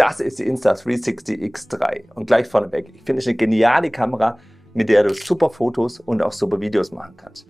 Das ist die Insta360 X3. Und gleich vorneweg, ich finde es eine geniale Kamera, mit der du super Fotos und auch super Videos machen kannst.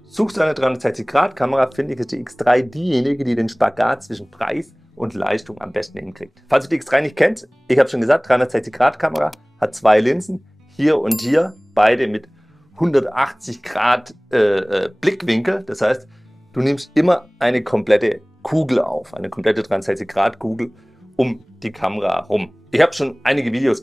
Suchst du eine 360-Grad-Kamera, finde ich, ist die X3 diejenige, die den Spagat zwischen Preis und Leistung am besten hinkriegt. Falls du die X3 nicht kennst, ich habe schon gesagt, 360-Grad-Kamera hat zwei Linsen, hier und hier, beide mit 180 Grad äh, äh, Blickwinkel. Das heißt, du nimmst immer eine komplette Kugel auf, eine komplette 360 Grad Kugel um die Kamera rum. Ich habe schon einige Videos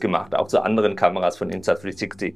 gemacht, auch zu anderen Kameras von Insta360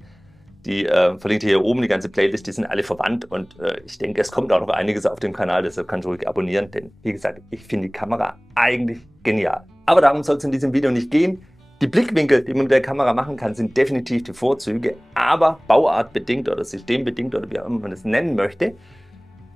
die äh, verlinkt hier oben, die ganze Playlist, die sind alle verwandt und äh, ich denke, es kommt auch noch einiges auf dem Kanal, deshalb kannst du ruhig abonnieren, denn wie gesagt, ich finde die Kamera eigentlich genial. Aber darum soll es in diesem Video nicht gehen. Die Blickwinkel, die man mit der Kamera machen kann, sind definitiv die Vorzüge, aber bauartbedingt oder systembedingt oder wie auch immer man es nennen möchte,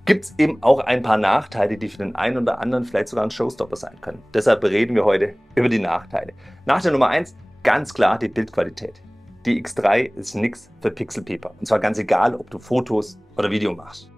gibt es eben auch ein paar Nachteile, die für den einen oder anderen vielleicht sogar ein Showstopper sein können. Deshalb reden wir heute über die Nachteile. Nachteil Nummer eins, ganz klar die Bildqualität die X3 ist nichts für Pixelpeeper. Und zwar ganz egal, ob du Fotos oder Video machst.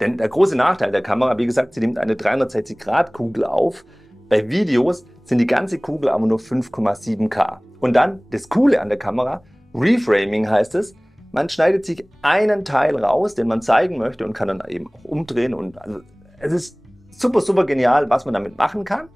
Denn der große Nachteil der Kamera, wie gesagt, sie nimmt eine 360-Grad-Kugel auf. Bei Videos sind die ganze Kugel aber nur 5,7K. Und dann, das Coole an der Kamera, Reframing heißt es, man schneidet sich einen Teil raus, den man zeigen möchte und kann dann eben auch umdrehen. Und also, es ist super, super genial, was man damit machen kann.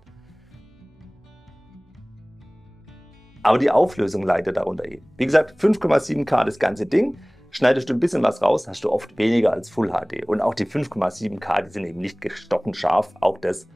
Aber die Auflösung leidet darunter eben. Wie gesagt, 5,7K das ganze Ding. Schneidest du ein bisschen was raus, hast du oft weniger als Full HD. Und auch die 5,7K, die sind eben nicht gestochen scharf, auch das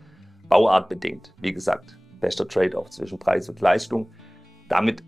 bauartbedingt. Wie gesagt, bester Trade-off zwischen Preis und Leistung. Damit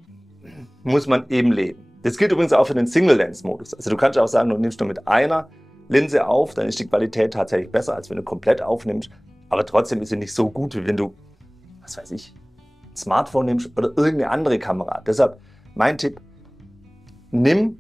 muss man eben leben. Das gilt übrigens auch für den Single-Lens-Modus. Also du kannst auch sagen, du nimmst nur mit einer Linse auf, dann ist die Qualität tatsächlich besser, als wenn du komplett aufnimmst. Aber trotzdem ist sie nicht so gut, wie wenn du, was weiß ich, Smartphone nimmst oder irgendeine andere Kamera. Deshalb mein Tipp, nimm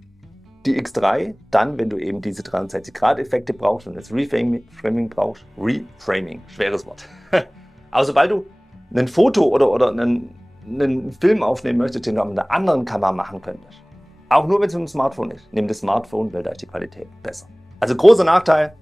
die X3 dann, wenn du eben diese 360-Grad-Effekte brauchst und das Reframing brauchst. Reframing, schweres Wort. Aber sobald du ein Foto oder, oder einen, einen Film aufnehmen möchtest, den du mit einer anderen Kamera machen könntest, auch nur wenn es dem Smartphone ist, nimm das Smartphone, weil da ist die Qualität besser. Also großer Nachteil,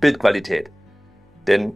Bildqualität. Denn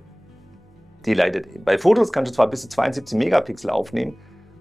die leidet eben. Bei Fotos kannst du zwar bis zu 72 Megapixel aufnehmen,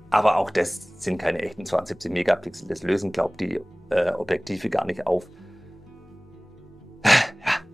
aber auch das sind keine echten 72 Megapixel. Das lösen, glaubt die äh, Objektive gar nicht auf. Ja,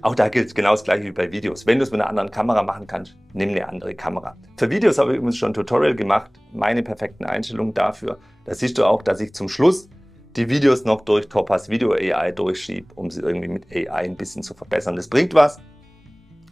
auch da gilt genau das gleiche wie bei Videos. Wenn du es mit einer anderen Kamera machen kannst, nimm eine andere Kamera. Für Videos habe ich übrigens schon ein Tutorial gemacht, meine perfekten Einstellungen dafür. Da siehst du auch, dass ich zum Schluss die Videos noch durch Topaz Video AI durchschiebe, um sie irgendwie mit AI ein bisschen zu verbessern. Das bringt was,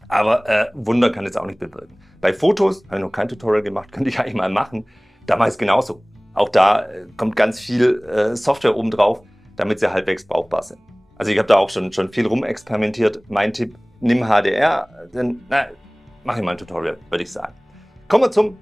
aber äh, Wunder kann es auch nicht bewirken. Bei Fotos habe ich noch kein Tutorial gemacht, könnte ich eigentlich mal machen. Da mache ich es genauso. Auch da äh, kommt ganz viel äh, Software oben drauf, damit sie halbwegs brauchbar sind. Also ich habe da auch schon, schon viel rumexperimentiert. Mein Tipp, nimm HDR, dann mache ich mal ein Tutorial, würde ich sagen. Kommen wir zum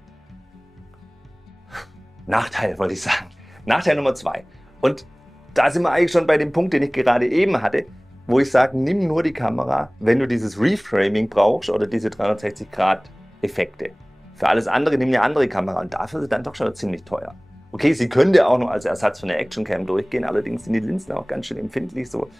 Nachteil, wollte ich sagen. Nachteil Nummer zwei. Und da sind wir eigentlich schon bei dem Punkt, den ich gerade eben hatte wo ich sage, nimm nur die Kamera, wenn du dieses Reframing brauchst oder diese 360 Grad Effekte. Für alles andere nimm eine andere Kamera und dafür ist sie dann doch schon ziemlich teuer. Okay, sie könnte auch noch als Ersatz für eine Actioncam durchgehen, allerdings sind die Linsen auch ganz schön empfindlich so.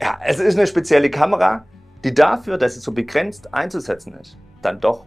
Ja, es ist eine spezielle Kamera, die dafür, dass sie so begrenzt einzusetzen ist, dann doch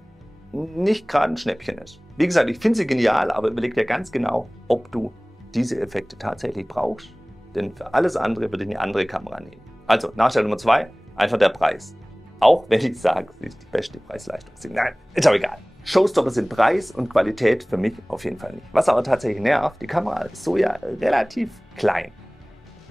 nicht gerade ein Schnäppchen ist. Wie gesagt, ich finde sie genial, aber überleg dir ganz genau, ob du diese Effekte tatsächlich brauchst denn für alles andere würde ich eine andere Kamera nehmen. Also Nachteil Nummer zwei, einfach der Preis. Auch wenn ich sage, sie ist die beste Preis-Leistung. Nein, ist aber egal. Showstopper sind Preis und Qualität für mich auf jeden Fall nicht. Was aber tatsächlich nervt, die Kamera ist so ja relativ klein.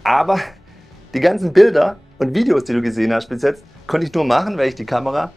Aber die ganzen Bilder und Videos, die du gesehen hast bis jetzt, konnte ich nur machen, weil ich die Kamera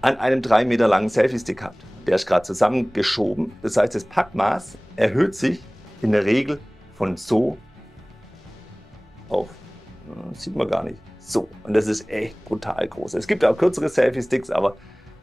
an einem 3 Meter langen Selfie-Stick habe. Der ist gerade zusammengeschoben. Das heißt, das Packmaß erhöht sich in der Regel von so auf. Das sieht man gar nicht. So, und das ist echt brutal groß. Es gibt auch kürzere Selfie-Sticks, aber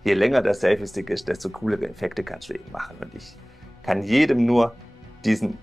je länger der Selfie-Stick ist, desto coolere Effekte kannst du eben machen. Und ich kann jedem nur diesen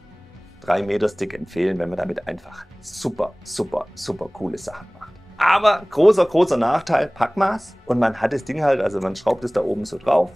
3 Meter Stick empfehlen, wenn man damit einfach super, super, super coole Sachen macht. Aber großer, großer Nachteil, Packmaß. Und man hat das Ding halt, also man schraubt es da oben so drauf.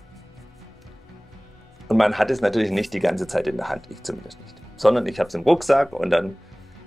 Und man hat es natürlich nicht die ganze Zeit in der Hand, ich zumindest nicht. Sondern ich habe es im Rucksack und dann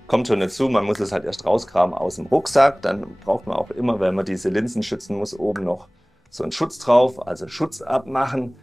kommt schon dazu, man muss es halt erst rausgraben aus dem Rucksack. Dann braucht man auch immer, wenn man diese Linsen schützen muss, oben noch so einen Schutz drauf, also Schutz abmachen.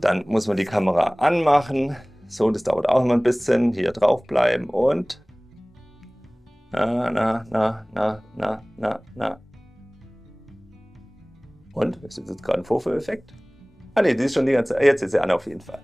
Dann muss man die Kamera anmachen. So, das dauert auch immer ein bisschen. Hier drauf bleiben und na, na, na, na, na, na, na. Und, ist jetzt gerade ein Vorführeffekt? Ah ne, die ist schon die ganze, jetzt ist sie an auf jeden Fall.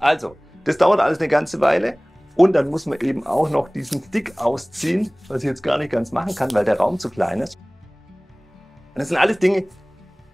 Also, das dauert alles eine ganze Weile. Und dann muss man eben auch noch diesen Stick ausziehen, was ich jetzt gar nicht ganz machen kann, weil der Raum zu klein ist. Und das sind alles Dinge,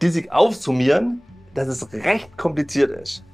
die sich aufsummieren, dass es recht kompliziert ist,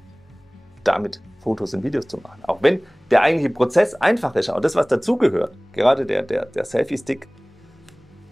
damit Fotos und Videos zu machen. Auch wenn der eigentliche Prozess einfach ist, auch das, was dazugehört, gerade der, der, der Selfie-Stick,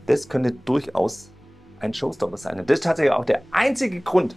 das könnte durchaus ein Showstopper sein. Und das ist tatsächlich auch der einzige Grund,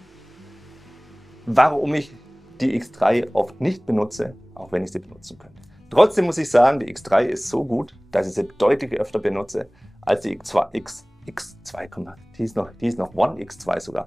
warum ich die X3 oft nicht benutze, auch wenn ich sie benutzen könnte. Trotzdem muss ich sagen, die X3 ist so gut, dass ich sie deutlich öfter benutze als die X2, X, X2, die ist noch, die ist noch One X2 sogar.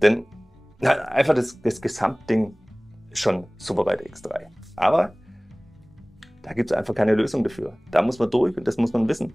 Denn na, einfach das, das Gesamtding ist schon super bei der X3. Aber da gibt es einfach keine Lösung dafür. Da muss man durch und das muss man wissen.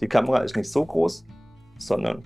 Die Kamera ist nicht so groß, sondern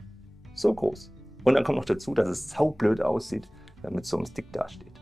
so groß. Und dann kommt noch dazu, dass es saublöd aussieht, wenn man mit so einem Stick dasteht.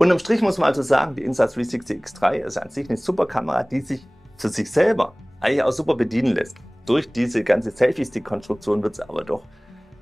Unterm Strich muss man also sagen, die Insta360 X3 ist an sich eine super Kamera, die sich für sich selber eigentlich auch super bedienen lässt. Durch diese ganze Selfie-Stick-Konstruktion wird es aber doch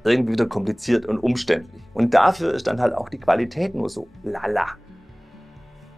irgendwie wieder kompliziert und umständlich. Und dafür ist dann halt auch die Qualität nur so lala.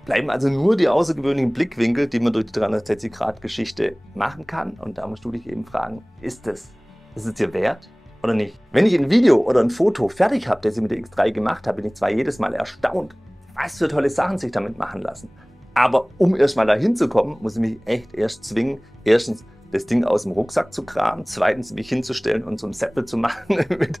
Bleiben also nur die außergewöhnlichen Blickwinkel, die man durch die 360-Grad-Geschichte machen kann. Und da musst du dich eben fragen, ist es, ist es dir wert oder nicht? Wenn ich ein Video oder ein Foto fertig habe, das ich mit der X3 gemacht habe, bin ich zwar jedes Mal erstaunt, was für tolle Sachen sich damit machen lassen. Aber um erst mal dahin zu kommen, muss ich mich echt erst zwingen, erstens das Ding aus dem Rucksack zu kramen, zweitens mich hinzustellen und so ein Seppel zu machen mit,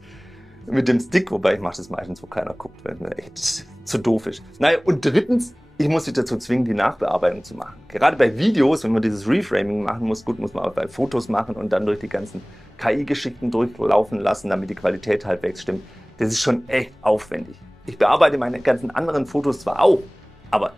mit dem Stick, wobei ich mache das meistens, wo keiner guckt, weil mir echt zu doof ist. Naja, und drittens, ich muss mich dazu zwingen, die Nachbearbeitung zu machen. Gerade bei Videos, wenn man dieses Reframing machen muss, gut, muss man auch bei Fotos machen und dann durch die ganzen KI-Geschichten durchlaufen lassen, damit die Qualität halbwegs stimmt. Das ist schon echt aufwendig. Ich bearbeite meine ganzen anderen Fotos zwar auch, aber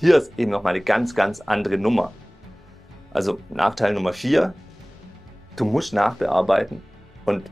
hier ist eben noch mal eine ganz, ganz andere Nummer. Also Nachteil Nummer 4, du musst nachbearbeiten und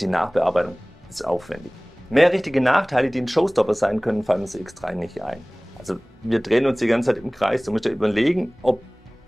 die Nachbearbeitung ist aufwendig. Mehr richtige Nachteile, die ein Showstopper sein können, fallen uns X3 nicht ein. Also wir drehen uns die ganze Zeit im Kreis. Du musst dir überlegen, ob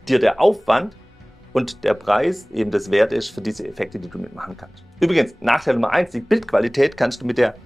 dir der Aufwand und der Preis eben das wert ist für diese Effekte, die du mitmachen kannst. Übrigens, Nachteil Nummer 1, die Bildqualität kannst du mit der,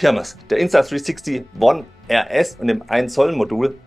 hier haben wir es, der Insta360 One RS und dem 1 Zoll Modul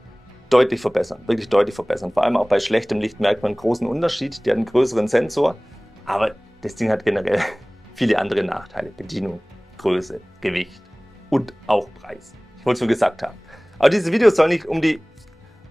deutlich verbessern, wirklich deutlich verbessern. Vor allem auch bei schlechtem Licht merkt man einen großen Unterschied. Die hat einen größeren Sensor, aber das Ding hat generell viele andere Nachteile. Bedienung, Größe, Gewicht und auch Preis. Ich wollte es nur gesagt haben. Aber dieses Video soll nicht um die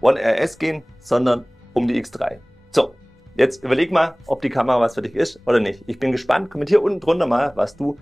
One RS gehen, sondern um die X3. So, jetzt überleg mal, ob die Kamera was für dich ist oder nicht. Ich bin gespannt. Kommentier unten drunter mal, was du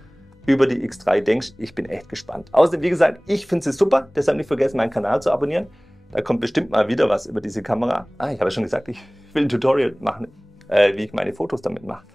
über die X3 denkst. Ich bin echt gespannt. Außerdem, wie gesagt, ich finde sie super. Deshalb nicht vergessen, meinen Kanal zu abonnieren. Da kommt bestimmt mal wieder was über diese Kamera. Ah, ich habe ja schon gesagt, ich will ein Tutorial machen, äh, wie ich meine Fotos damit mache.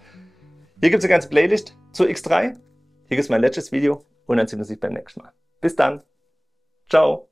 Hier gibt es eine ganze Playlist zur X3. Hier gibt es mein letztes Video und dann sehen wir uns beim nächsten Mal. Bis dann. Ciao.